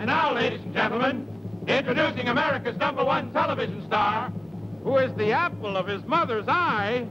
And now, ladies and gentlemen, introducing America's number one television star, who is the apple of his mother's eye,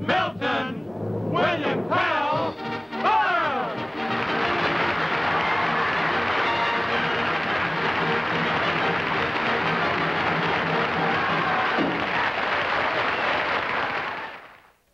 Milton William Tell Berle!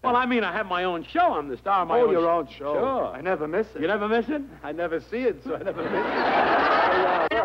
Well, I mean, I have my own show. I'm the star of my oh, own your own show. Sure. I never miss it. You never miss it? I never see it, so I never miss it.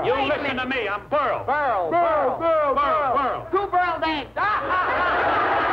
You listen to me. I'm Berle. Berle, Berle, Berle, Berle, Berle. Two Burl dance. Ah.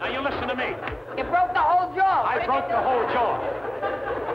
Now, you listen to me. You broke the whole jaw. I broke the whole jaw.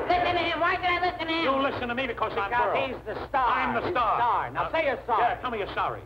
Listen to him. Why did I listen to him? You listen to me because, I'm Berle. he's the star. I'm the He's star. star. Now say you're sorry. Yeah, tell me you're sorry.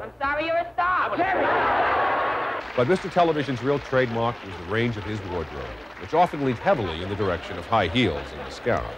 I'm sorry you're a star. I'm a star. But Mr. Television's real trademark was the range of his wardrobe, which often leaned heavily in the direction of high heels and mascara.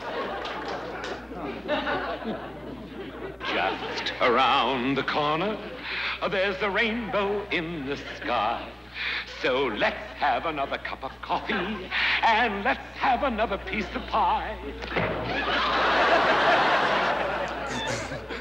Just around the corner, uh, there's a rainbow in the sky. So let's have another cup of coffee and let's have another piece of pie.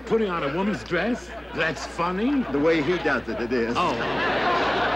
Putting on a woman's dress? That's funny? The way he does it, it is. Oh.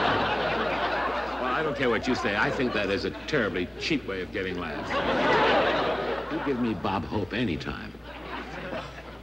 I don't care what you say. I think that is a terribly cheap way of getting laughs. You give me Bob Hope anytime.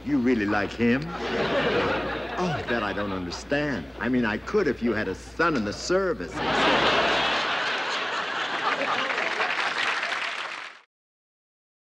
You really like him? Oh, that I don't understand. I mean, I could if you had a son in the service.